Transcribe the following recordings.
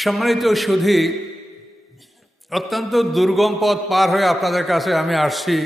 সম্মানিত সুধী, অত্যন্ত দুর্গম পথ পার হয়ে আপনাদের কাছে আমি আসছি।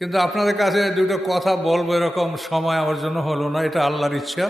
কিন্তু আপনাদের কাছে দুটো কথা বলব এরকম সময় আমার জন্য হলো না, এটা আল্লাহর ইচ্ছা।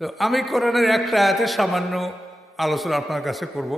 তো আমি কোরআনের একটা আয়াতে সামান্য আলোচনা আপনার কাছে করব।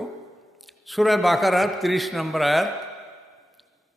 সুরায় বাকারার তিরিশ নম্বর আয়াত।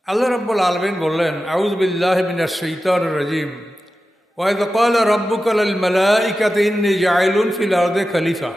আল্লাহ রব্বুল আলমিন বললেন আউজবিল্লাহ মিনার সৈতর রাজিম। ওয়াইদ কল রব্বুকাল মালাইকাতে ইন্নি জাইলুন ফিল আরদে খলিফা।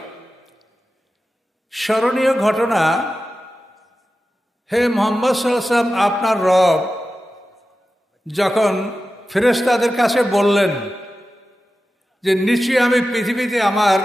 স্মরণীয় ঘটনা, হে মোহাম্মদ সাল্লাম আপনার রব যখন ফেরেশতাদের কাছে বললেন যে, নিশ্চয়ই আমি পৃথিবীতে আমার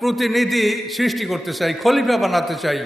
প্রতিনিধি সৃষ্টি করতে চাই, খলিফা বানাতে চাই।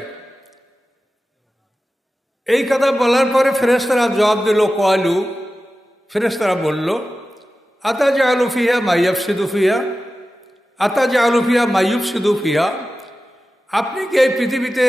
এই কথা বলার পরে ফেরেস্তারা জবাব দিল, কয়ালু? ফেরেস্তারা বলল আতা যে আলুফিয়া মাইয়াব সিদুফিয়া আতা যে আলুফিয়া মাইয়ুব সিদুফিয়া আপনি কি এই পৃথিবীতে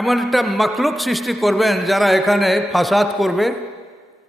এমন একটা মখলুক সৃষ্টি করবেন যারা এখানে ফাসাদ করবে,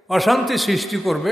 অশান্তি সৃষ্টি করবে?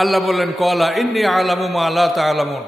আল্লাহ বললেন, কলা ইন্নি আলামু আল্লাহ তা আলামুন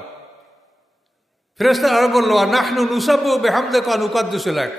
ফেরেস্তার আরও বলল নাহনু নুসাবু বেহামদে কান উকাদ্দুসেলাক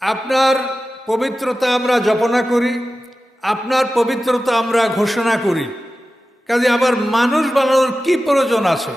আপনার পবিত্রতা আমরা জপনা করি, আপনার পবিত্রতা আমরা ঘোষণা করি। কাজে আবার মানুষ বানানোর কি প্রয়োজন আছে?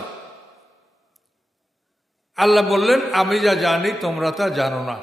আল্লাহ বললেন, আমি যা জানি, তোমরা তা জানো না।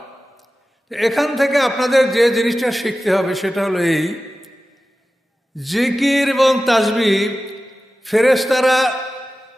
এখান থেকে আপনাদের যে জিনিসটা শিখতে হবে, সেটা হলো এই, জিকির এবং তাজবি ফেরেস্তারা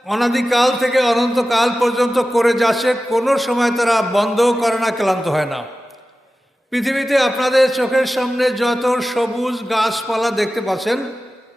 অনাদিকাল থেকে অনন্তকাল পর্যন্ত করে যাচ্ছে, কোনো সময় তারা বন্ধও করে না, ক্লান্ত হয় না। পৃথিবীতে আপনাদের চোখের সামনে যত সবুজ গাছপালা দেখতে পাচ্ছেন,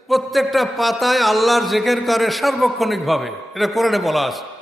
প্রত্যেকটা পাতায় আল্লাহর জেকের করে সার্বক্ষণিকভাবে। এটা করে বলা আছে।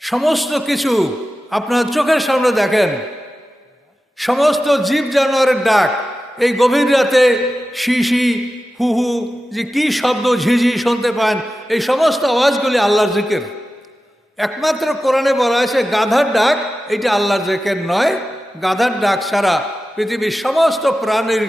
সমস্ত কিছু আপনার চোখের সামনে দেখেন। সমস্ত জীব জানোয়ারের ডাক, এই গভীর রাতে শিশি, হুহু, যে কি শব্দ, ঝিঝি শুনতে পান, এই সমস্ত আওয়াজগুলি আল্লাহর জিকের। একমাত্র কোরআনে বলা হয়েছে গাধার ডাক এটা আল্লাহর জিকের নয়। গাধার ডাক ছাড়া পৃথিবীর সমস্ত প্রাণীর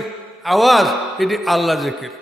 আওয়াজ এটি আল্লাহ জিকির।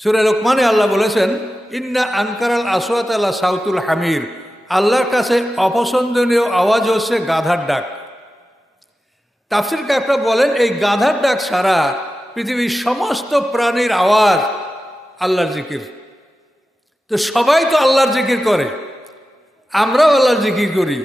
সুরে লোকমানে আল্লাহ বলেছেন, ইন্না আনকারাল আসওয়াত আল্লাহ সাউতুল হামির। আল্লাহর কাছে অপছন্দনীয় আওয়াজ হচ্ছে গাধার ডাক। তাফসির কাকরা বলেন, এই গাধার ডাক ছাড়া পৃথিবীর সমস্ত প্রাণীর আওয়াজ আল্লাহর জিকির। তো সবাই তো আল্লাহর জিকির করে, আমরাও আল্লাহর জিকির করি।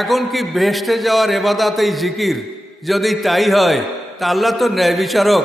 এখন কি ভেসতে যাওয়ার এবাদাতেই জিকির? যদি তাই হয়, তা আল্লাহ তো ন্যায় বিচারক।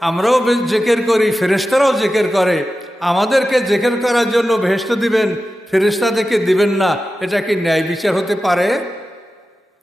আমরাও জেকের করি ফেরেস্তারাও জেকের করে। আমাদেরকে জেকের করার জন্য ভেস্ত দিবেন ফেরেস্তাদেরকে দিবেন না। এটা কি ন্যায় বিচার হতে পারে?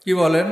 কি বলেন?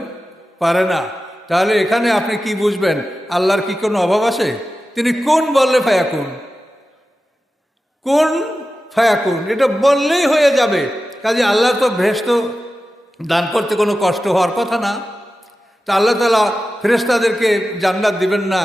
পারে না। তাহলে এখানে আপনি কি বুঝবেন? আল্লাহর কি কোনো অভাব আছে? তিনি কোন বললে ফায়াকুন? কোন ফায়াকুন? এটা বললেই হয়ে যাবে। কাজে আল্লাহ তো ভেস্ত দান করতে কোনো কষ্ট হওয়ার কথা না। তা আল্লাহ তালা ফেরেস্তাদেরকে জান্নাত দিবেন না,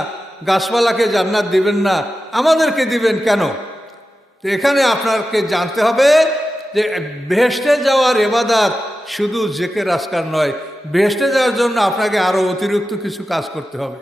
গাছপালাকে জান্নাত দিবেন না, আমাদেরকে দিবেন কেন? তো এখানে আপনাকে জানতে হবে যে ভেস্টে যাওয়ার এবাদাত শুধু জেকে রাস্কার নয় ভেস্টে যাওয়ার জন্য আপনাকে আরও অতিরিক্ত কিছু কাজ করতে হবে।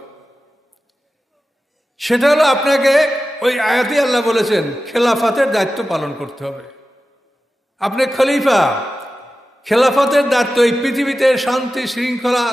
সেটা হলো আপনাকে ওই আয়াতি আল্লাহ বলেছেন, খেলাফাতের দায়িত্ব পালন করতে হবে। আপনি খলিফা, খেলাফতের দায়িত্ব এই পৃথিবীতে শান্তি, শৃঙ্খলা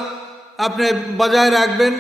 আপনি বজায় রাখবেন,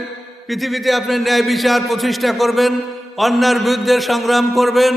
পৃথিবীতে আপনি ন্যায় বিচার প্রতিষ্ঠা করবেন, অন্যার বিরুদ্ধে সংগ্রাম করবেন,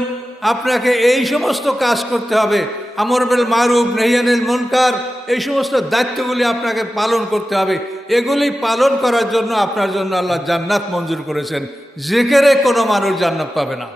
আপনাকে এই সমস্ত কাজ করতে হবে। আমরবেল মারুফ নেহিয়ানিল মনকার, এই সমস্ত দায়িত্বগুলি আপনাকে পালন করতে হবে। এগুলি পালন করার জন্য আপনার জন্য আল্লাহ জান্নাত মঞ্জুর করেছেন। জেকেরে কোনো মানুষ জান্নাত পাবে না।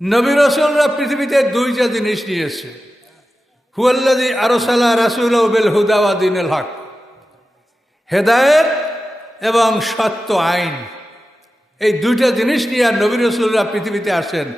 নবী রসুলরা পৃথিবীতে দুইটা জিনিস নিয়ে এসছে। হুয়াল্লাদি আরসালা রাসুল বেল হুদাওয়া দিনের হক। হেদায়েত এবং সত্য আইন। এই দুইটা জিনিস নিয়ে আর নবী রসুলরা পৃথিবীতে আসেন।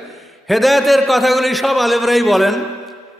হেদায়তের কথাগুলি সব আলেমরাই বলেন।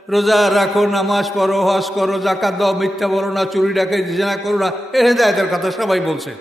রোজা রাখো, নামাজ পড়ো, হজ করো জাকাত দাও, মিথ্যা বলো না, চুরি ডাকে জেনা করো না এ হেদায়তের কথা সবাই বলছে।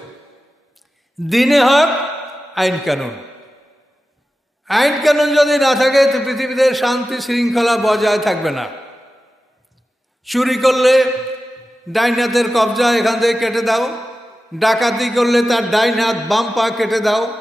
দিনে হক, আইন কানুন। আইন কানুন যদি না থাকে, তো পৃথিবীতে শান্তি শৃঙ্খলা বজায় থাকবে না। চুরি করলে ডাইনাতের কবজা এখান থেকে কেটে দাও। ডাকাতি করলে তার ডাইন হাত বাম পা কেটে দাও।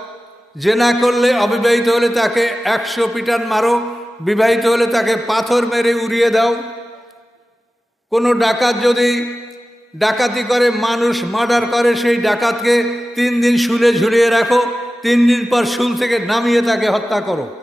জেনা করলে অবিবাহিত হলে তাকে একশো পিটান মারো। বিবাহিত হলে তাকে পাথর মেরে উড়িয়ে দাও। কোনো ডাকাত যদি ডাকাতি করে, মানুষ মার্ডার করে, সেই ডাকাতকে তিন দিন শুলে ঝুলিয়ে রাখো। তিন দিন পর শুল থেকে নামিয়ে তাকে হত্যা করো।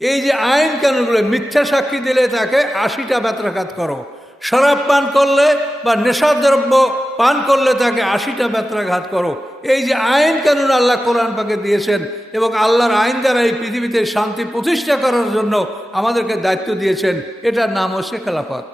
এই যে আইন কানুনগুলো, মিথ্যা সাক্ষী দিলে তাকে আশিটা ব্যত্রাঘাত করো। শরাব পান করলে বা নেশাদ্রব্য পান করলে তাকে আশিটা ব্যত্রাঘাত করো। এই যে আইন কানুন আল্লাহ কোরআন পাকে দিয়েছেন এবং আল্লাহর আইন দ্বারা এই পৃথিবীতে শান্তি প্রতিষ্ঠা করার জন্য আমাদেরকে দায়িত্ব দিয়েছেন, এটার নাম হচ্ছে খেলাফত।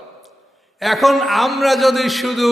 এখন আমরা যদি শুধু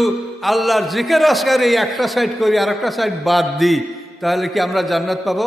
আল্লাহর জিকের আসকার এই একটা সাইড করি আর একটা সাইড বাদ দিই, তাহলে কি আমরা জান্নাত পাবো?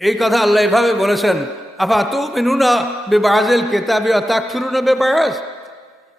এই কথা আল্লাহ এভাবে বলেছেন, আফা তু মিনুনা বেবাজেল কেতাবি তাক ফিরুনা বেবাজ?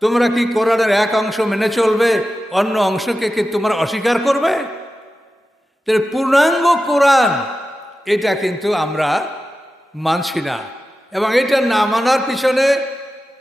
তোমরা কি কোরআনের এক অংশ মেনে চলবে, অন্য অংশকে কি তোমরা অস্বীকার করবে? তাহলে পূর্ণাঙ্গ কোরআন, এটা কিন্তু আমরা মানছি না। এবং এটা না মানার পিছনে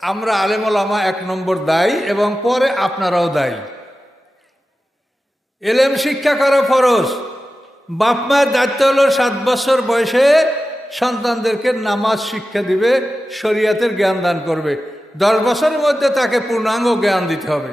আমরা আলেমলামা এক নম্বর দায়ী এবং পরে আপনারাও দায়ী। এলেম শিক্ষা করা ফরজ। বাপ মায়ের দায়িত্ব হলো সাত বছর বয়সে সন্তানদেরকে নামাজ শিক্ষা দিবে, শরীয়তের জ্ঞান দান করবে। দশ বছরের মধ্যে তাকে পূর্ণাঙ্গ জ্ঞান দিতে হবে।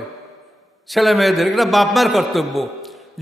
ছেলে মেয়েদের এটা বাপমার কর্তব্য।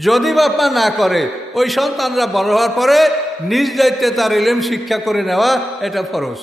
যদি বাপমা না করে, ওই সন্তানরা বড় হওয়ার পরে নিজ দায়িত্বে তার এলেম শিক্ষা করে নেওয়া এটা ফরজ।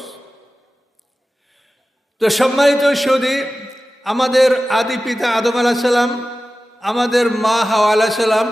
তো সম্মানিত সৌদি, আমাদের আদি পিতা আদম আলাহিসাল্লাম আমাদের মা হাওয়া আলাহিসাল্লাম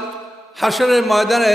হাসরের ময়দানে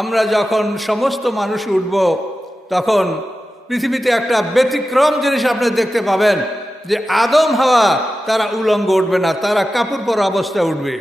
আমরা যখন সমস্ত মানুষ উঠব, তখন পৃথিবীতে একটা ব্যতিক্রম জিনিস আপনি দেখতে পাবেন। যে আদম হাওয়া, তারা উলঙ্গ উঠবে না, তারা কাপড় পরা অবস্থায় উঠবে।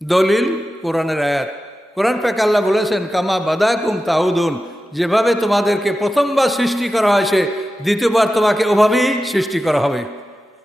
দলিল কোরআনের আয়াত। কোরআন পেক আল্লাহ বলেছেন, কামা বাদাকুম তাউদুন, যেভাবে তোমাদেরকে প্রথমবার সৃষ্টি করা হয়েছে, দ্বিতীয়বার তোমাকে ওভাবেই সৃষ্টি করা হবে।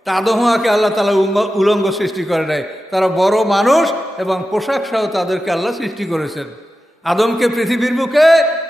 তা আল্লাহ তালা উলঙ্গ সৃষ্টি করে নেয় তারা বড় মানুষ এবং পোশাক সহ তাদেরকে আল্লাহ সৃষ্টি করেছেন। আদমকে পৃথিবীর বুকে,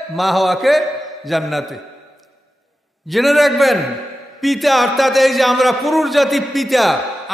মা হওয়াকে জান্নাতে। জেনে রাখবেন পিতা, অর্থাৎ এই যে আমরা পুরুষ জাতি পিতা,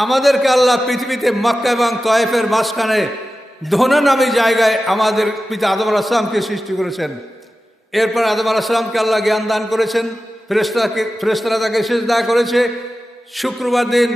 আমাদেরকে আল্লাহ পৃথিবীতে মক্কা এবং তয়েফের মাঝখানে ধনা নামী জায়গায় আমাদের পিতা আদম আসলামকে সৃষ্টি করেছেন। এরপর আদম আসলামকে আল্লাহ জ্ঞান দান করেছেন ফেরেস্তাকে ফেরেস্তারা তাকে দায় করেছে। শুক্রবার দিন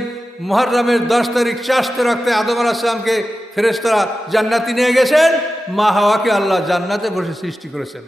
মহরমের দশ তারিখ চাষতে রাখতে আদম আসলামকে ফেরেস্তারা জান্নাতি নিয়ে গেছেন, মা হাওয়াকে আল্লাহ জান্নাতে বসে সৃষ্টি করেছেন।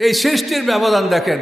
এই সৃষ্টির ব্যবধান দেখেন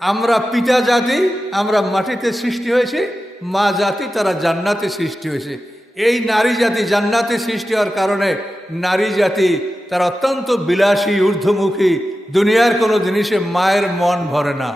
আমরা পিতা জাতি, আমরা মাটিতে সৃষ্টি হয়েছি, মা জাতি তারা জান্নাতে সৃষ্টি হয়েছে। এই নারী জাতি জান্নাতে সৃষ্টি হওয়ার কারণে নারী জাতি তারা অত্যন্ত বিলাসী, ঊর্ধ্বমুখী, দুনিয়ার কোনো জিনিসে মায়ের মন ভরে না।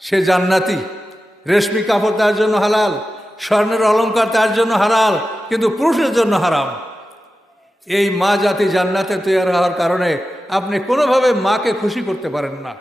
সে জান্নাতি। রেশমি কাপড় তার জন্য হালাল, স্বর্ণের অলঙ্কার তার জন্য হালাল, কিন্তু পুরুষের জন্য হারাম। এই মা জাতি জান্নাতে তৈরি হওয়ার কারণে আপনি কোনোভাবে মাকে খুশি করতে পারেন না।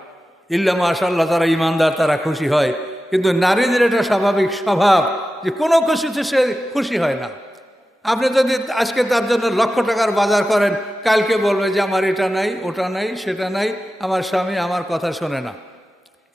ইল্লা মাশাল্লাহ তারা ইমানদার তারা খুশি হয়। কিন্তু নারীদের এটা স্বাভাবিক স্বভাব যে কোনো খুশিতে সে খুশি হয় না। আপনি যদি আজকে তার জন্য লক্ষ টাকার বাজার করেন, কালকে বলবে যে আমার এটা নাই, ওটা নাই, সেটা নাই, আমার স্বামী আমার কথা শোনে না।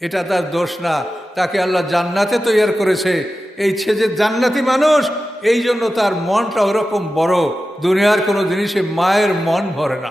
এটা তার দোষ না। তাকে আল্লাহ জান্নাতে তৈয়ার করেছে। এই সে যে জান্নাতি মানুষ, এই জন্য তার মনটা ওরকম বড়। দুনিয়ার কোনো জিনিসে মায়ের মন ভরে না।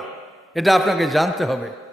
এটা আপনাকে জানতে হবে।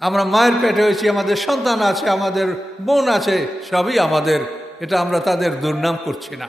আমরা মায়ের পেটে হয়েছি, আমাদের সন্তান আছে, আমাদের বোন আছে, সবই আমাদের। এটা আমরা তাদের দুর্নাম করছি না।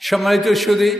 সম্মানিত সুদী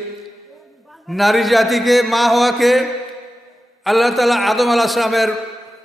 নারী জাতিকে, মা হওয়াকে আল্লাহ তালা আদম আল আসলামের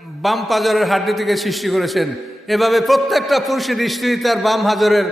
বাম পাজরের হাড্ডি থেকে সৃষ্টি করেছেন। এভাবে প্রত্যেকটা পুরুষের স্ত্রী তার বাম হাজরের,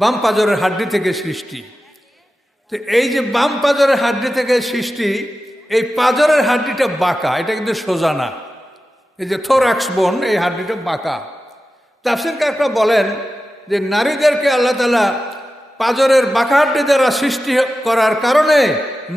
বাম পাজরের হাড্ডি থেকে সৃষ্টি। তো এই যে বাম পাজরের হাড্ডি থেকে সৃষ্টি, এই পাজরের হাড্ডিটা বাঁকা, এটা কিন্তু সোজা না। এই যে থোরাক্স বোন এই হাড্ডিটা বাঁকা। তাফসির কাকরা বলেন যে নারীদেরকে আল্লাহ তালা পাজরের বাঁকা হাড্ডি দ্বারা সৃষ্টি করার কারণে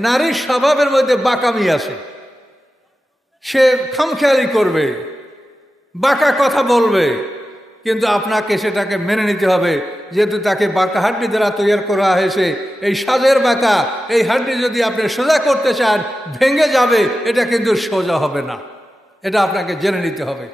নারীর স্বভাবের মধ্যে বাঁকামি আছে সে খামখেয়ালি করবে, বাঁকা কথা বলবে, কিন্তু আপনাকে সেটাকে মেনে নিতে হবে। যেহেতু তাকে বাঁকা হাড্ডি দ্বারা তৈরি করা হয়েছে, এই সাজের বাঁকা, এই হাড্ডি যদি আপনি সোজা করতে চান, ভেঙে যাবে, এটা কিন্তু সোজা হবে না। এটা আপনাকে জেনে নিতে হবে।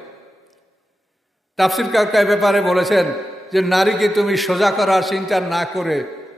তাফসির কাকা ব্যাপারে বলেছেন যে, নারীকে তুমি সোজা করার চিন্তা না করে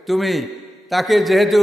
তুমি তাকে যেহেতু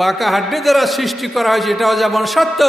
বাঁকা হাড্ডি দ্বারা সৃষ্টি করা হয়েছে এটাও যেমন সত্য,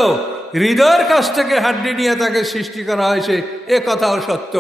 হৃদয়ের কাছ থেকে হাড্ডি নিয়ে তাকে সৃষ্টি করা হয়েছে এ কথাও সত্য।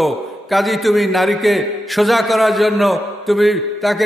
কাজী তুমি নারীকে সোজা করার জন্য, তুমি তাকে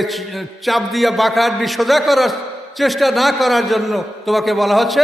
চাপ দিয়ে বাঁকা হাড্ডি সোজা করার চেষ্টা না করার জন্য তোমাকে বলা হচ্ছে,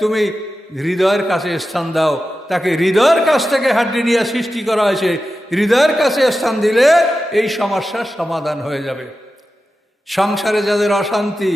তুমি হৃদয়ের কাছে স্থান দাও তাকে হৃদয়ের কাছ থেকে হাড্ডি নিয়ে সৃষ্টি করা হয়েছে। হৃদয়ের কাছে স্থান দিলে এই সমস্যার সমাধান হয়ে যাবে। সংসারে যাদের অশান্তি,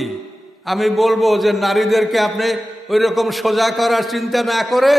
আমি বলব যে নারীদেরকে আপনি ওই রকম সোজা করার চিন্তা না করে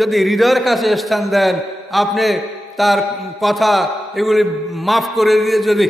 যদি হৃদয়ের কাছে স্থান দেন, আপনি তার কথা এগুলি মাফ করে দিয়ে যদি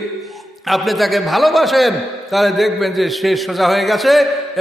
আপনি তাকে ভালোবাসেন, তাহলে দেখবেন যে সে সোজা হয়ে গেছে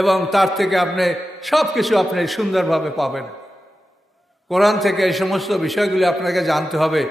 এবং তার থেকে আপনি সব কিছু আপনি সুন্দরভাবে পাবেন। কোরআন থেকে এই সমস্ত বিষয়গুলি আপনাকে জানতে হবে।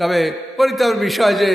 তবে পরিতাপের বিষয় যে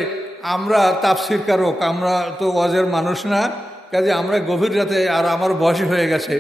আমরা তাফসির কারক, আমরা তো ওয়াজের মানুষ না, কাজে আমরা গভীর রাতে আর আমার বয়স হয়ে গেছে।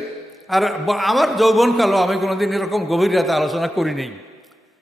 আর আমার যৌবনকালও আমি কোনোদিন এরকম গভীর রাতে আলোচনা করিনি।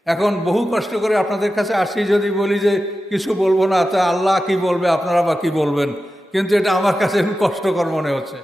এখন বহু কষ্ট করে আপনাদের কাছে আসি, যদি বলি যে কিছু বলব না, তা আল্লাহ কি বলবে, আপনারা বা কি বলবেন? কিন্তু এটা আমার কাছে কষ্টকর মনে হচ্ছে।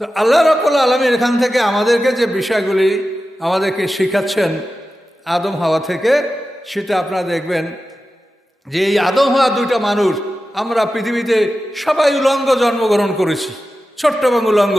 তো আল্লাহ রব্বুল আলমী এখান থেকে আমাদেরকে যে বিষয়গুলি আমাদেরকে শেখাচ্ছেন আদম হাওয়া থেকে, সেটা আপনারা দেখবেন যে এই আদম হওয়া দুইটা মানুষ আমরা পৃথিবীতে সবাই উলঙ্গ জন্মগ্রহণ করেছি। ছোট্ট এবং উলঙ্গ।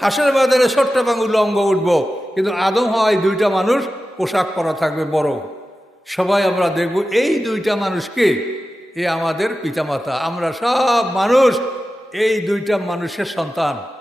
হাসের বাজারে ছোট্ট এবং উলঙ্গ উঠব। কিন্তু আদম হওয়ায় দুইটা মানুষ, পোশাক পরা থাকবে বড়। সবাই আমরা দেখব এই দুইটা মানুষকে এ আমাদের পিতামাতা। আমরা সব মানুষ এই দুইটা মানুষের সন্তান।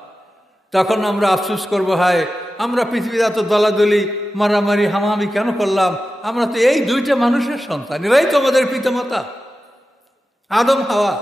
তখন আমরা আফসোস করব, হায়, আমরা পৃথিবীতে এত দলাদলি, মারামারি হামাহামি কেন করলাম? আমরা তো এই দুইটা মানুষের সন্তান, এরাই তো আমাদের পিতামাতা। আদম, হাওয়া।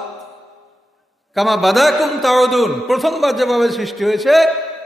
কামা বাদাকুম তাওদুন প্রথমবার যেভাবে সৃষ্টি হয়েছে,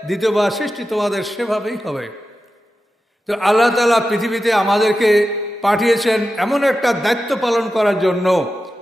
দ্বিতীয়বার সৃষ্টি তোমাদের সেভাবেই হবে। তো আল্লাহ তালা পৃথিবীতে আমাদেরকে পাঠিয়েছেন এমন একটা দায়িত্ব পালন করার জন্য।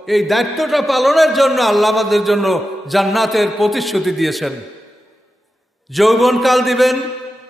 এই দায়িত্বটা পালনের জন্য আল্লাহ আমাদের জন্য জান্নাতের প্রতিশ্রুতি দিয়েছেন। যৌবনকাল দিবেন,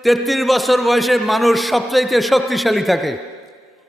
তেত্রিশ বছর বয়সে মানুষ সবচাইতে শক্তিশালী থাকে।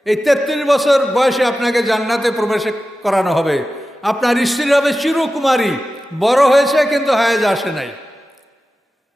এই তেত্রিশ বছর বয়সে আপনাকে জান্নাতে প্রবেশ করানো হবে। আপনার স্ত্রী হবে চিরকুমারী। বড় হয়েছে কিন্তু হায়াজ আসে নাই।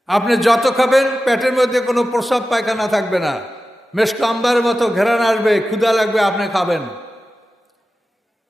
আপনি যত খাবেন, পেটের মধ্যে কোনো প্রসাব পায়খানা থাকবে না। মেশক আম্বারের মতো ঘেরান আসবে ক্ষুদা লাগবে, আপনি খাবেন।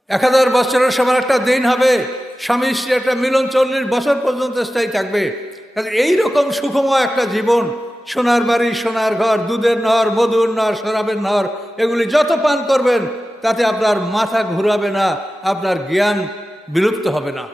এক হাজার বছরের সময় একটা দিন হবে। স্বামী স্ত্রী একটা মিলন চল্লিশ বছর পর্যন্ত স্থায়ী থাকবে। কাজে এইরকম সুখময় একটা জীবন, সোনার বাড়ি, সোনার ঘর, দুধের নর মধুর নর শরাবের নর এগুলি যত পান করবেন, তাতে আপনার মাথা ঘুরাবে না, আপনার জ্ঞান বিলুপ্ত হবে না।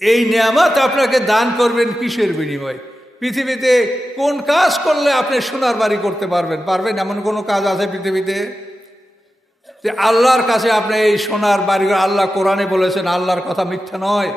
এই নিয়ামত আপনাকে দান করবেন কিসের বিনিময়? পৃথিবীতে কোন কাজ করলে আপনি সোনার বাড়ি করতে পারবেন? পারবেন এমন কোনো কাজ আছে পৃথিবীতে? যে আল্লাহর কাছে আপনি এই সোনার বাড়ি, আল্লাহ কোরআনে বলেছেন, আল্লাহর কথা মিথ্যা নয়।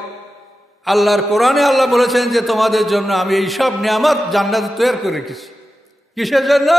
আল্লাহর কোরআনে আল্লাহ বলেছেন যে তোমাদের জন্য আমি এই সব নিয়ামত জান্নাতে তৈরি করে রেখেছি। কিসের জন্য?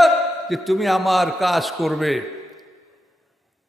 যে তুমি আমার কাজ করবে।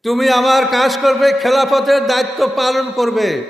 তুমি আমার কাজ করবে, খেলাফতের দায়িত্ব পালন করবে।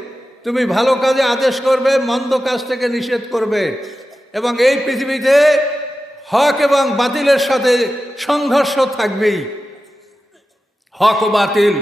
তুমি ভালো কাজে আদেশ করবে, মন্দ কাজ থেকে নিষেধ করবে। এবং এই পৃথিবীতে হক এবং বাতিলের সাথে সংঘর্ষ থাকবেই। হক ও বাতিল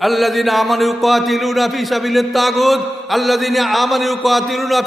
আল্লাদিন আমানু কাতিলুনা ফি সাবিলিত তাগুত আল্লাদিন আমানু কাতিলুনা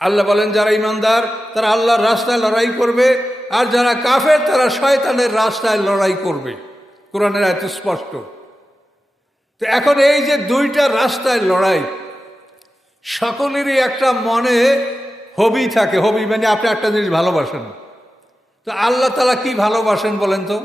আল্লাহ বলেন, যারা ইমানদার তারা আল্লাহর রাস্তায় লড়াই করবে, আর যারা কাফের, তারা শয়তানের রাস্তায় লড়াই করবে। কোরআনের এত স্পষ্ট। তো এখন এই যে দুইটা রাস্তায় লড়াই, সকলেরই একটা মনে হবি থাকে। হবি মানে আপনি একটা জিনিস ভালোবাসেন তো আল্লাহ তালা কি ভালোবাসেন বলেন তো?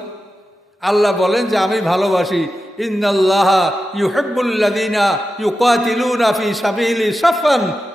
আল্লাহ বলেন যে, আমি ভালোবাসি।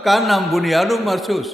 কার নাম বুনিয়ানুম মারসুস।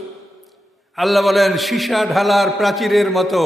আল্লাহ বলেন, সীসা ঢালার প্রাচীরের মতো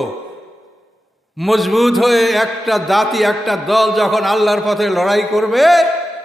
মজবুত হয়ে একটা জাতি একটা দল যখন আল্লাহর পথে লড়াই করবে,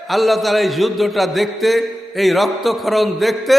আল্লাহ তালা এই যুদ্ধটা দেখতে, এই রক্তক্ষরণ দেখতে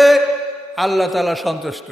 আল্লাহ তালা সন্তুষ্ট।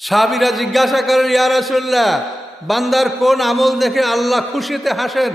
সাহাবিরা জিজ্ঞাসা করেন ইয়ারাসুল্লাহ বান্দার কোন আমল দেখে আল্লাহ খুশিতে হাসেন?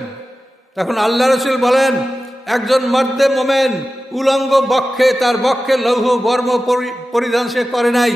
তখন আল্লাহ রসুল বলেন, একজন মর্দে মোমেন উলঙ্গ বক্ষে, তার বক্ষে লৌহ, বর্ম পরি- পরিধান সে করে নাই।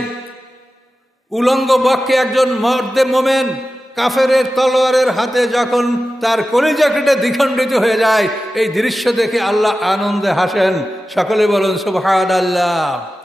উলঙ্গ বক্ষে একজন মর্দে মোমেন কাফেরের তলোয়ারের হাতে যখন তার কলিজা কেটে দ্বিখণ্ডিত হয়ে যায়, এই দৃশ্য দেখে আল্লাহ আনন্দে হাসেন। সকলে বলুন সুবহান আল্লাহ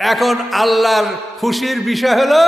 এখন আল্লাহর খুশির বিষয় হলো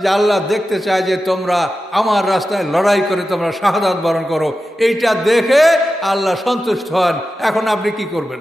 যে আল্লাহ দেখতে চায় যে তোমরা আমার রাস্তায় লড়াই করে তোমরা শাহাদাত বরণ করো। এইটা দেখে আল্লাহ সন্তুষ্ট হন। এখন আপনি কি করবেন?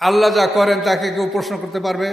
আল্লাহ যা করেন তাকে কেউ প্রশ্ন করতে পারবে?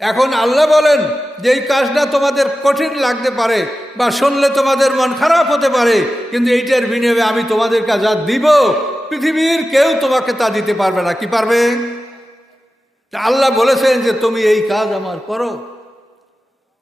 এখন আল্লাহ বলেন যে এই কাজটা তোমাদের কঠিন লাগতে পারে বা শুনলে তোমাদের মন খারাপ হতে পারে, কিন্তু এইটার বিনিময়ে আমি তোমাদের কাছে যা দিব। পৃথিবীর কেউ তোমাকে তা দিতে পারবে না। কি পারবে? আল্লাহ বলেছেন যে, তুমি এই কাজ আমার করো।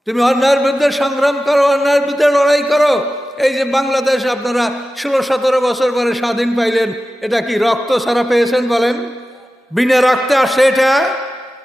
তুমি অন্যায়ের বিরুদ্ধে সংগ্রাম করো, অন্যায়ের বিরুদ্ধে লড়াই করো। এই যে বাংলাদেশ আপনারা ষোলো সতেরো বছর পরে স্বাধীন পাইলেন, এটা কি রক্ত ছাড়া পেয়েছেন বলেন? বিনা রক্তে আসছে এটা?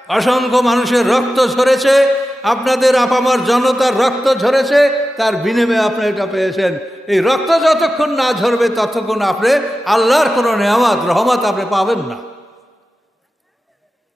অসংখ্য মানুষের রক্ত ঝরেছে, আপনাদের আপামার জনতার রক্ত ঝরেছে, তার বিনিময়ে আপনি এটা পেয়েছেন। এই রক্ত যতক্ষণ না ঝরবে, ততক্ষণ আপনি আল্লাহর কোনো নেয়ামত, রহমত আপনি পাবেন না।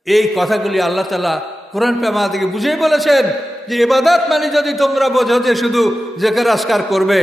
এই কথাগুলি আল্লাহ তালা কোরআন পেমা থেকে বুঝেই বলেছেন যে এবাদাত মানে যদি তোমরা বোঝো যে শুধু জেকের আসকার করবে,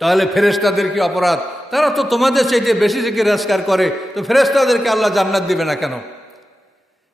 তাহলে ফেরেস্তাদের কি অপরাধ? তারা তো তোমাদের চাইতে বেশি জেকে রাজকার করে, তো ফেরেস্তাদেরকে আল্লাহ জান্নাত দিবে না কেন?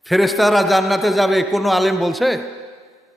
ফেরেস্তারা জান্নাতে যাবে, কোনো আলেম বলছে?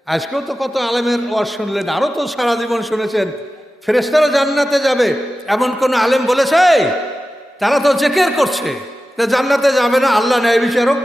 আজকেও তো কত আলেমের ওয়াজ শুনলেন আরও তো সারা জীবন শুনেছেন ফেরেস্তারা জান্নাতে যাবে, এমন কোন আলেম বলেছে? তারা তো জেকের করছে, তা জান্নাতে যাবে না, আল্লাহ ন্যায় বিচারক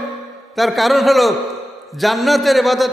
তার কারণ হলো জান্নাতের এবাদত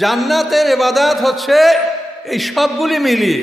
জান্নাতের এবাদাত হচ্ছে এই সবগুলি মিলিয়ে।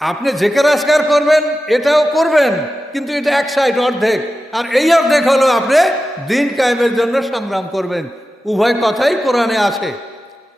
আপনি জেকের আজকার করবেন, এটাও করবেন, কিন্তু এটা এক সাইড অর্ধেক। আর এই অর্ধেক হলো আপনি দিন কায়েমের জন্য সংগ্রাম করবেন। উভয় কথাই কোরআনে আছে।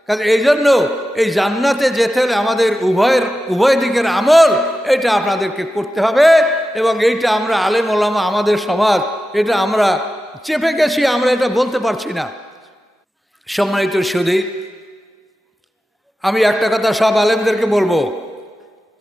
কাজে এই জন্য এই জান্নাতে যেতে হলে আমাদের উভয়ের, উভয় দিকের আমল, এটা আপনাদেরকে করতে হবে। এবং এইটা আমরা আলেম ওলামা, আমাদের সমাজ, এটা আমরা চেপে গেছি, আমরা এটা বলতে পারছি না। সম্মানিত সুদী আমি একটা কথা সব আলেমদেরকে বলব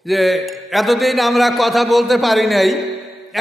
যে, এতদিন আমরা কথা বলতে পারি নাই,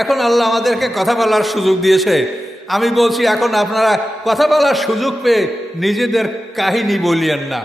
এখন আল্লাহ আমাদেরকে কথা বলার সুযোগ দিয়েছে। আমি বলছি, এখন আপনারা কথা বলার সুযোগ পেয়ে নিজেদের কাহিনী বলিয়েন না।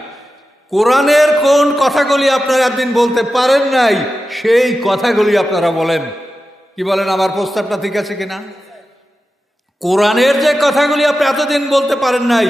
কোরআনের কোন কথাগুলি আপনারা একদিন বলতে পারেন নাই, সেই কথাগুলি আপনারা বলেন। কি বলেন, আমার প্রস্তাবটা ঠিক আছে কিনা? কোরআনের যে কথাগুলি আপনি এতদিন বলতে পারেন নাই,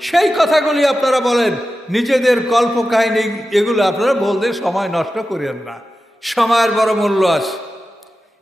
সেই কথাগুলি আপনারা বলেন। নিজেদের কল্প কাহিনী এগুলো আপনারা বলতে সময় নষ্ট করেন না। সময়ের বড় মূল্য আছে।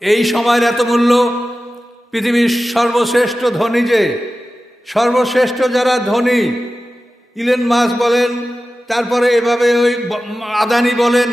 এই সময়ের এত মূল্য, পৃথিবীর সর্বশ্রেষ্ঠ ধনী যে, সর্বশ্রেষ্ঠ যারা ধনী, ইলেন মাস বলেন, তারপরে এভাবে ওই আদানি বলেন,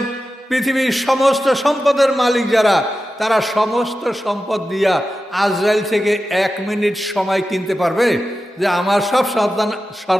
পৃথিবীর সমস্ত সম্পদের মালিক যারা তারা সমস্ত সম্পদ দিয়া আজরাইল থেকে এক মিনিট সময় কিনতে পারবে? যে আমার সব সন্তান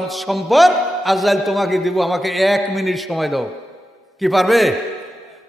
সম্পদ আজরাইল তোমাকে দিব, আমাকে এক মিনিট সময় দাও। কি পারবে?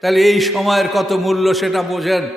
তাহলে এই সময়ের কত মূল্য সেটা বোঝেন।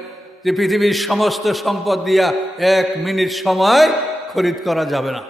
যে পৃথিবীর সমস্ত সম্পদ দিয়া এক মিনিট সময় খরিদ করা যাবে না।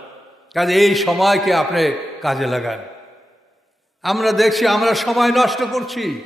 কাজে এই সময়কে আপনি কাজে লাগান। আমরা দেখছি আমরা সময় নষ্ট করছি।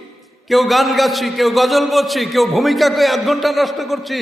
কেউ গান গাচ্ছি, কেউ গজল বলছি, কেউ ভূমিকাকে এক ঘণ্টা নষ্ট করছি।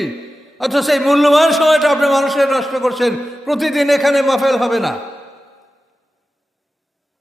অথচ এই মূল্যবান সময়টা আপনি মানুষের নষ্ট করছেন, প্রতিদিন এখানে মাফেল হবে না।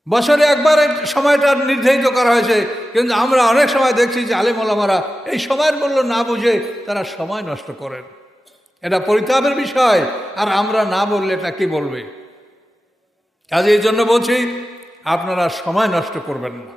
বছরে একবার সময়টা নির্ধারিত করা হয়েছে, কিন্তু আমরা অনেক সময় দেখছি যে আলেমলামারা এই সময়ের মূল্য না বুঝে তারা সময় নষ্ট করেন। এটা পরিতাপের বিষয়, আর আমরা না বললে এটা কি বলবে? কাজে এই জন্য বলছি, আপনারা সময় নষ্ট করবেন না।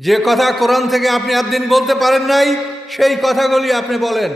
যে কথা কোরআন থেকে আপনি একদিন বলতে পারেন নাই, সেই কথাগুলি আপনি বলেন।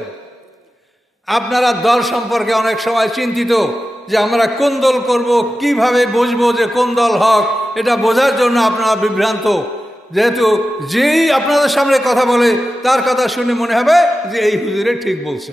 আপনারা দল সম্পর্কে অনেক সময় চিন্তিত যে আমরা কোন দল করব, কীভাবে বুঝব যে কোন দল হক, এটা বোঝার জন্য আপনারা বিভ্রান্ত। যেহেতু যেই আপনাদের সামনে কথা বলে, তার কথা শুনে মনে হবে যে এই হুজুরে ঠিক বলছে।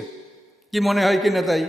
কি মনে হয় কি না তাই?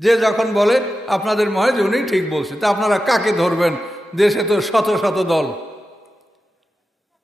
যে যখন বলে, আপনাদের মনে যে উনি ঠিক বলছে। তা আপনারা কাকে ধরবেন? দেশে তো শত শত দল।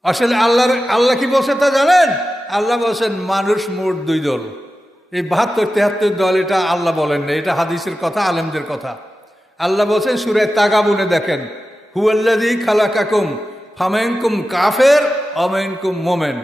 আসলে আল্লাহর, আল্লাহ কি বলছে তা জানেন? আল্লাহ বলছেন, মানুষ মোট দুই দল। এই বাহাত্তর, তেহাত্তর দল, এটা আল্লাহ বলেন না, এটা হাদিসের কথা, আলেমদের কথা। আল্লাহ বলছেন, সুরে তাগাবুনে দেখেন হুয়াল্লাদি খালাকাকুম ফামেনকুম কাফের অমেনকুম মোমেন।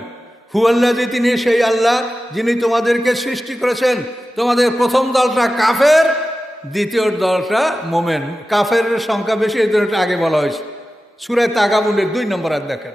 হুয়াল্লাদি তিনি সেই আল্লাহ যিনি তোমাদেরকে সৃষ্টি করেছেন। তোমাদের প্রথম দলটা কাফের, দ্বিতীয় দলটা মোমেন। কাফের সংখ্যা বেশি, এই দলটা আগে বলা হয়েছে। সুরে তাগাবুনের দুই নম্বর আর দেখেন।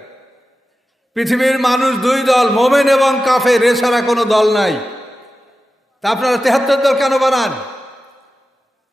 পৃথিবীর মানুষ দুই দল, মোমেন এবং কাফের এছাড়া কোনো দল নাই। তা আপনারা তেহাত্তর দল কেন বানান?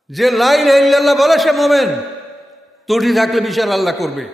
যে লাইল ইল্লাল্লাহ বলে সে মোমেন। ত্রুটি থাকলে বিচার আল্লাহ করবে।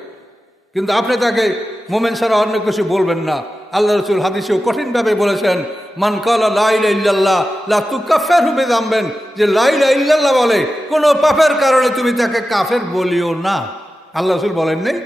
কিন্তু আপনি তাকে মোমেন ছাড়া অন্য কিছু বলবেন না। আল্লাহ রসুল হাদিসেও কঠিনভাবে বলেছেন, মান কলা লাইলা ইল্লাল্লাহ, লা তু কাফের হুবে জানবেন যে লাইলা ইল্লাল্লাহ বলে, কোনো পাপের কারণে তুমি তাকে কাফের বলিও না। আল্লাহ রসুল বলেন নেই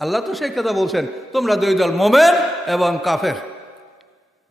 আল্লাহ তো সেই কথা বলছেন, তোমরা দুই দল মোমেন এবং কাফের।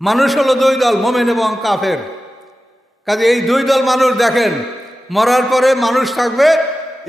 মানুষ হলো দুই দল মোমেন এবং কাফের। কাজে এই দুই দল মানুষ দেখেন, মরার পরে মানুষ থাকবে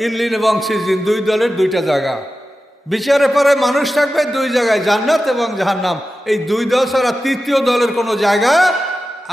ইল্লিন এবং সিজিন দুই দলের দুইটা জায়গা। বিচারের পরে মানুষ থাকবে দুই জায়গায়, জান্নাত এবং জাহান্নাম। এই দুই দল ছাড়া তৃতীয় দলের কোনো জায়গা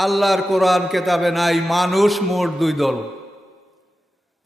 আল্লাহর কোরআন কেতাবে নাই, মানুষ মোট দুই দল।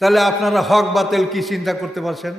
তাহলে আপনারা হক বাতিল কি চিন্তা করতে পারছেন?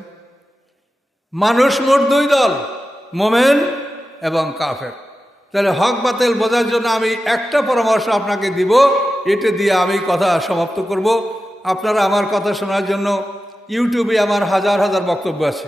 মানুষ মোট দুই দল, মোমেন এবং কাফের। তাহলে হক বাতিল বোঝার জন্য আমি একটা পরামর্শ আপনাকে দিব, এটা দিয়ে আমি কথা সমাপ্ত করব। আপনারা আমার কথা শোনার জন্য ইউটিউবে আমার হাজার হাজার বক্তব্য আছে।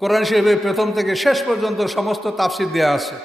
কোরআন শরীফের প্রথম থেকে শেষ পর্যন্ত সমস্ত তাফসির দেওয়া আছে।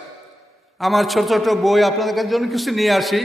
আমার ছোট ছোট বই আপনাদের জন্য কিছু নিয়ে আসি।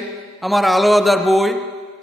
আমার আলোয়াদার বই,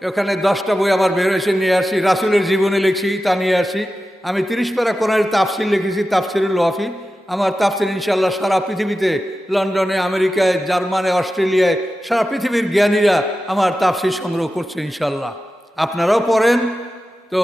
ওখানে দশটা বই আমার বের হয়েছে, নিয়ে আসি। রাসুলের জীবনী লিখছি, তা নিয়ে আসি। আমি তিরিশ পারা কোরআনের তাফসির লিখেছি, তাফসিরুল লোয়াফি আমার তাফসির ইনশাল্লাহ সারা পৃথিবীতে, লন্ডনে, আমেরিকায়, জার্মানে, অস্ট্রেলিয়ায়, সারা পৃথিবীর জ্ঞানীরা আমার তাফসির সংগ্রহ করছে ইনশাল্লাহ আপনারাও পড়েন, তো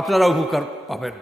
আপনারাও উপকার পাবেন।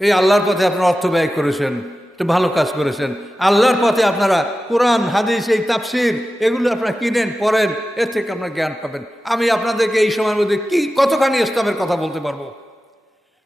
এই আল্লাহর পথে আপনারা অর্থ ব্যয় করেছেন, একটা ভালো কাজ করেছেন। আল্লাহর পথে আপনারা কোরআন, হাদিস, এই তাফসির, এগুলো আপনারা কিনেন, পড়েন, এর থেকে আপনারা জ্ঞান পাবেন। আমি আপনাদেরকে এই সময়ের মধ্যে কি, কতখানি ইসলামের কথা বলতে পারব?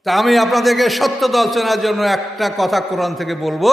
তা আমি আপনাদেরকে সত্য দল চেনার জন্য একটা কথা কোরআন থেকে বলব,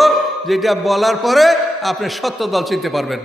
যেটা বলার পরে আপনি সত্য দল চিনতে পারবেন।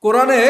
কোরআনে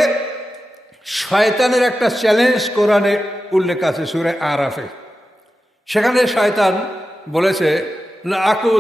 শয়তানের একটা চ্যালেঞ্জ কোরআনে উল্লেখ আছে, সুরে আরাফে। সেখানে শয়তান বলেছে লাকু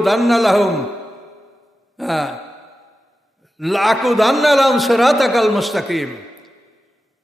হ্যাঁ লাকু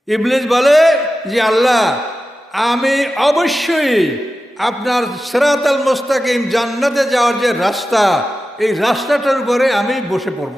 ইবলিস বলে যে, আল্লাহ, আমি অবশ্যই আপনার সেরাতাল মোস্তাকিম জান্নাতে যাওয়ার যে রাস্তা, এই রাস্তাটার উপরে আমি বসে পড়ব।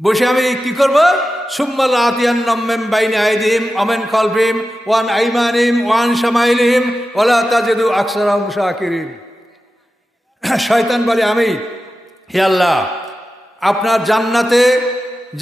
বসে আমি কি করব? সুম্মাল আতিয়ান নম্মেম বাইন আইদিম অমেন খলফিম ওয়ান আইমানিম ওয়ান সামাইলিম ওলা তাজেদু আকসারাম শাকিরিম শয়তান বলে, আমি, হে আল্লাহ, আপনার জান্নাতে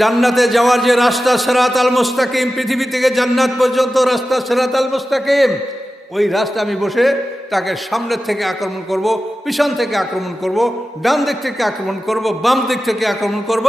জান্নাতে যাওয়ার যে রাস্তা সেরাত আল মুস্তাকিম, পৃথিবী থেকে জান্নাত পর্যন্ত রাস্তা সেরাত আল মুস্তাকিম ওই রাস্তা আমি বসে তাকে সামনের থেকে আক্রমণ করব, পিছন থেকে আক্রমণ করব, ডান দিক থেকে আক্রমণ করব, বাম দিক থেকে আক্রমণ করব।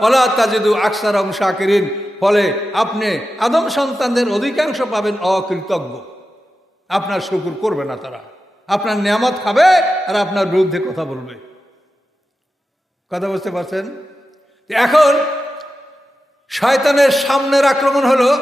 ওলা তাজেদু আকসার শাকিরিন। ফলে আপনি আদম সন্তানদের অধিকাংশ পাবেন অকৃতজ্ঞ। আপনার শুকুর করবে না তারা। আপনার নিয়ামত খাবে আর আপনার বিরুদ্ধে কথা বলবে। কথা বুঝতে পারছেন? এখন শয়তানের সামনের আক্রমণ হলো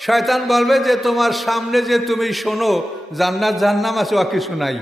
শয়তান বলবে যে, তোমার সামনে যে তুমি শোনো, জান্নাত জান্নাম আছে ও কিছু নাই।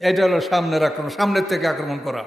এটা হলো সামনের আক্রমণ, সামনের থেকে আক্রমণ করা।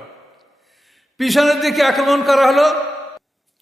পিছনের দিকে আক্রমণ করা হলো,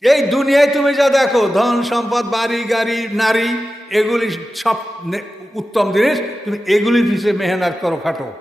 এই দুনিয়ায় তুমি যা দেখো, ধন সম্পদ, বাড়ি, গাড়ি, নারী, এগুলি সব উত্তম জিনিস, তুমি এগুলির পিছিয়ে মেহনত করো, খাটো।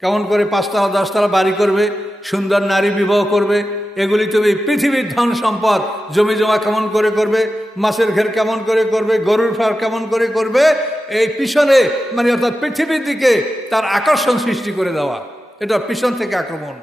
কেমন করে পাঁচতলা, দশতলা বাড়ি করবে, সুন্দর নারী বিবাহ করবে এগুলি তুমি পৃথিবীর ধন সম্পদ, জমি জমা কেমন করে করবে, মাছের ঘের কেমন করে করবে, গরুর ফার কেমন করে করবে, এই পিছনে মানে অর্থাৎ পৃথিবীর দিকে তার আকর্ষণ সৃষ্টি করে দেওয়া। এটা পিছন থেকে আক্রমণ।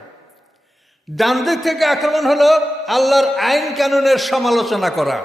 ডান দিক থেকে আক্রমণ হলো আল্লাহর আইন কানুনের সমালোচনা করা।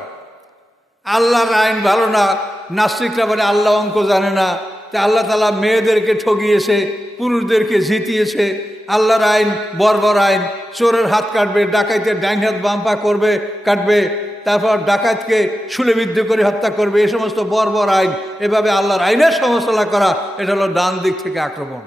আল্লাহর আইন ভালো না, নাস্তিকরা বলে আল্লাহ অঙ্ক জানে না তা আল্লাহ তালা মেয়েদেরকে ঠগিয়েছে, পুরুষদেরকে জিতিয়েছে, আল্লাহর আইন, বর্বর আইন, চোরের হাত কাটবে, ডাকাইতের ডাইন হাত বাম্পা করবে, কাটবে, তারপর ডাকাতকে শুলেবিদ্ধ করে হত্যা করবে এই সমস্ত বর্বর আইন, এভাবে আল্লাহর আইনের সমালোচনা করা, এটা হলো ডান দিক থেকে আক্রমণ।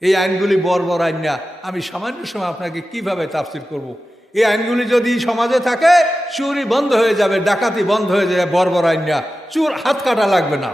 এই আইনগুলি বর্বর আইন না। আমি সামান্য সময় আপনাকে কীভাবে তাফসির করব। এই আইনগুলি যদি সমাজে থাকে, চুরি বন্ধ হয়ে যাবে, ডাকাতি বন্ধ হয়ে যাবে, বর্বর আইন না। চুর হাত কাটা লাগবে না।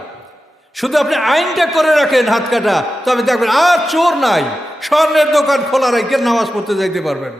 শুধু আপনি আইনটা করে রাখেন হাত কাটা, তবে দেখবেন আর চোর নাই। স্বর্ণের দোকান খোলা রেখে নামাজ পড়তে যাইতে পারবেন।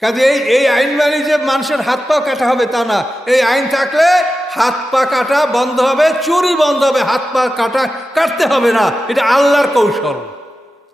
কাজে এই এই আইন মানে যে মানুষের হাত পা কাটা হবে তা না। এই আইন থাকলে হাত পা কাটা বন্ধ হবে, চুরি বন্ধ হবে, হাত পা কাটা, কাটতে হবে না। এটা আল্লাহর কৌশল।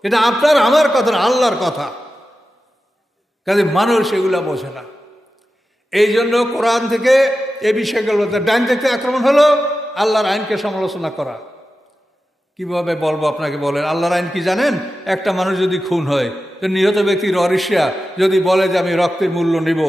এটা আপনার, আমার কথা আল্লাহর কথা। কাজে মানুষ এগুলো বোঝে না। এই জন্য কোরআন থেকে এ বিষয়গুলো ডাইন থেকে আক্রমণ হলো। আল্লাহর আইনকে সমালোচনা করা। কীভাবে বলব আপনাকে বলেন? আল্লাহর আইন কি জানেন? একটা মানুষ যদি খুন হয়, তো নিহত ব্যক্তির অরিষ্যা যদি বলে যে আমি রক্তের মূল্য নিব,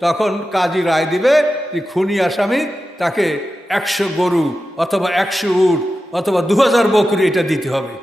তখন কাজী রায় দিবে যে খুনি আসামি তাকে একশো গরু অথবা একশো উট অথবা দু হাজার বকরি এটা দিতে হবে।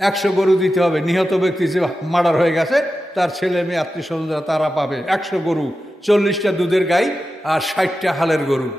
একশো গরু দিতে হবে। নিহত ব্যক্তি যে মার্ডার হয়ে গেছে, তার ছেলে মেয়ে, আত্মীয় স্বজনরা তারা পাবে একশো গরু, চল্লিশটা দুধের গাই আর ষাটটা হালের গরু।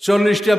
চল্লিশটা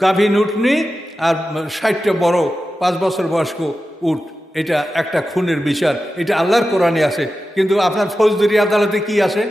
গাভীন উঠনি আর ষাটটা বড়, পাঁচ বছর বয়স্ক উঠ। এটা একটা খুনের বিচার। এটা আল্লাহর কোরআনে আছে। কিন্তু আপনার ফৌজদারি আদালতে কি আছে?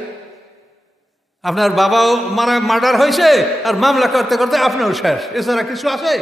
আপনার বাবাও মারা, মার্ডার হয়েছে আর মামলা করতে করতে আপনিও শেষ। এছাড়া কিছু আছে?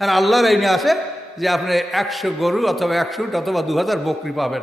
আর আল্লাহর আইনে আছে যে আপনি একশো গরু অথবা একশো অথবা দু হাজার বকরি পাবেন।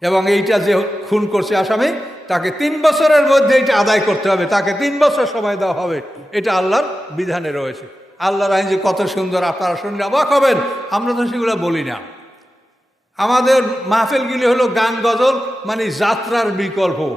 এবং এইটা যে খুন করছে আসামি তাকে তিন বছরের মধ্যে এটা আদায় করতে হবে, তাকে তিন বছর সময় দেওয়া হবে। এটা আল্লাহর বিধানে রয়েছে। আল্লাহর আইন যে কত সুন্দর, আপনারা শুনলে অবাক হবেন। আমরা তো সেগুলো বলি না। আমাদের মাহফিলগুলি হলো গান গজল মানে যাত্রার বিকল্প।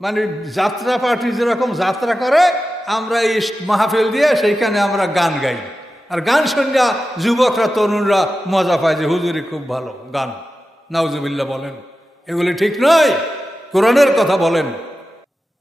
মানে যাত্রা পার্টি যেরকম যাত্রা করে, আমরা এই মাহফিল দিয়ে সেইখানে আমরা গান গাই। আর গান শুনলে যুবকরা, তরুণরা মজা পায় যে, হুজুরি খুব ভালো, গান। নাউজুবিল্লা বলেন। এগুলি ঠিক নয়। কোরআনের কথা বলেন।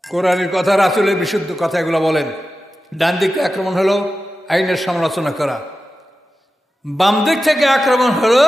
কোরআনের কথা, রাসুলের বিশুদ্ধ কথা এগুলো বলেন। ডান দিকে আক্রমণ হলো, আইনের সমালোচনা করা। বাম দিক থেকে আক্রমণ হলো,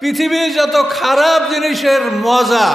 পৃথিবীর যত খারাপ জিনিসের মজা,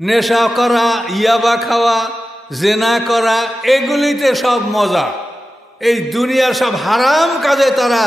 নেশা করা, ইয়াবা খাওয়া, জেনা করা, এগুলিতে সব মজা। এই দুনিয়ার সব হারাম কাজে তারা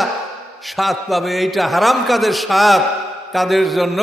স্বাদ পাবে, এইটা হারাম কাজের স্বাদ তাদের জন্য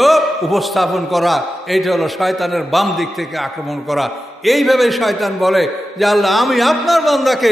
উপস্থাপন করা, এইটা হলো শয়তানের বাম দিক থেকে আক্রমণ করা। এইভাবে শয়তান বলে যে, আল্লাহ, আমি আপনার বান্দাকে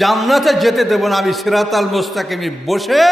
জান্নাতে যেতে দেব না, আমি সিরাতাল মোস্তাকে আমি বসে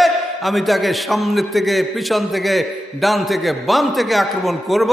আমি তাকে সামনের থেকে, পিছন থেকে, ডান থেকে, বাম থেকে আক্রমণ করব।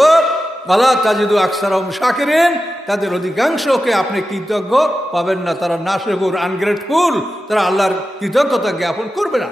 বালা তাজিদু আকসারম শাকিরিন, তাদের অধিকাংশকে আপনি কৃতজ্ঞ পাবেন না। তারা নাশেগুর আনগ্রেটফুল, তারা আল্লাহর কৃতজ্ঞতা জ্ঞাপন করবে না।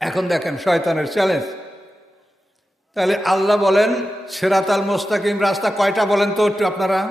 এখন দেখেন শয়তানের চ্যালেঞ্জ তাহলে আল্লাহ বলেন, সেরাতাল মোস্তাকিম রাস্তা কয়টা বলেন তো একটু আপনারা?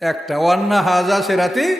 একটা, ওয়ান্না হাজা সেরাতি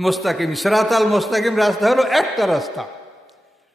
মোস্তাকিম। সেরাতাল মোস্তাকিম রাস্তা হলো একটা রাস্তা।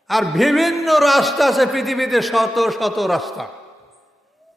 আর বিভিন্ন রাস্তা আছে পৃথিবীতে, শত শত রাস্তা।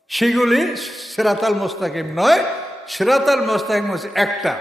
সেগুলি সেরাতাল মোস্তাকিম নয়, সেরাতাল মোস্তাকিম হচ্ছে একটা।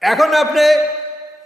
এখন আপনি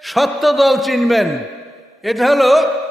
সত্য দল চিনবেন, এটা হলো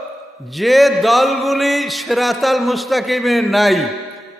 যে দলগুলি সেরাতাল মুস্তাকিমে নাই,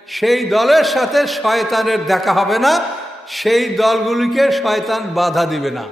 সেই দলের সাথে শয়তানের দেখা হবে না, সেই দলগুলিকে শয়তান বাধা দিবে না।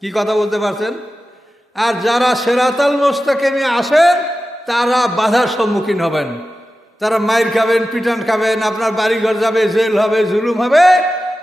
কি কথা বলতে পারছেন? আর যারা সেরাতাল মুস্তাকিমে আসেন, তারা বাধার সম্মুখীন হবেন। তারা মায়ের খাবেন, পিটান খাবেন, আপনার বাড়িঘর যাবে, জেল হবে, জুলুম হবে।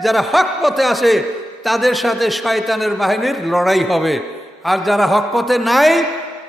যারা হক পথে আসে, তাদের সাথে শয়তানের বাহিনীর লড়াই হবে। আর যারা হক পথে নাই,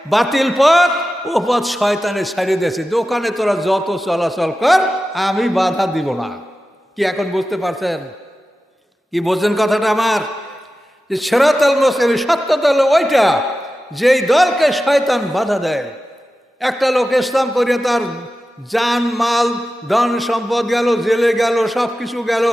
বাতিল পথ ও পথ শয়তানে ছাড়িয়ে দিয়েছে, দোকানে তোরা যত চলাচল কর, আমি বাধা দিব না। কি এখন বুঝতে পারছেন? কি বোঝেন কথাটা আমার? যে সেরাতাল মোসেমি সত্য দল ওইটা, যেই দলকে শয়তান বাধা দেয়। একটা লোক ইসলাম করিয়া তার যান মাল, ধন, সম্পদ গেল, জেলে গেল সব কিছু গেল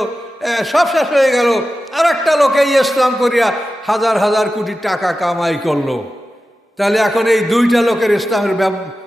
সব শেষ হয়ে গেল। আর একটা লোকে ইসলাম করিয়া হাজার হাজার কোটি টাকা কামাই করল। তাহলে এখন এই দুইটা লোকের ইসলামের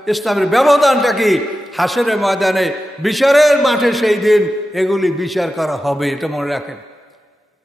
ইসলামের ব্যবধানটা কি? হাসের ময়দানে বিচারের মাঠে সেই দিন এগুলি বিচার করা হবে, এটা মনে রাখেন।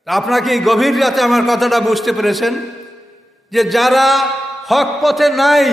আপনাকে এই গভীর রাতে আমার কথাটা বুঝতে পেরেছেন? যে যারা হক পথে নাই,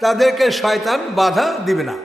তাদেরকে শয়তান বাধা দিবে না।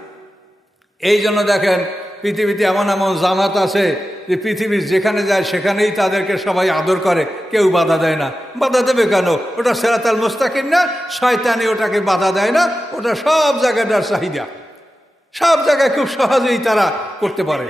এই জন্য দেখেন পৃথিবীতে এমন এমন জামাত আছে যে পৃথিবীর যেখানে যায় সেখানেই তাদেরকে সবাই আদর করে, কেউ বাধা দেয় না। বাধা দেবে কেন? ওটা সেরাতাল মোস্তাকিম না, শয়তানি ওটাকে বাধা দেয় না, ওটা সব জায়গাটার চাহিদা। সব জায়গায় খুব সহজেই তারা করতে পারে।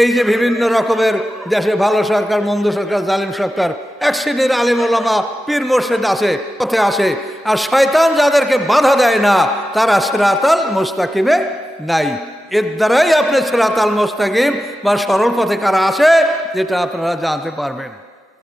এই যে বিভিন্ন রকমের দেশে ভালো সরকার, মন্দ সরকার, জালিম সরকার এক শ্রেণির আলিম ওলামা, পীর মোর্শেদ আছে, পথে আসে। আর শয়তান যাদেরকে বাধা দেয় না, তারা সেরাতাল মোস্তাকিমে নাই। এর দ্বারাই আপনি সেরাতাল মোস্তাকিম বা সরল পথে কারা আছে যেটা আপনারা জানতে পারবেন।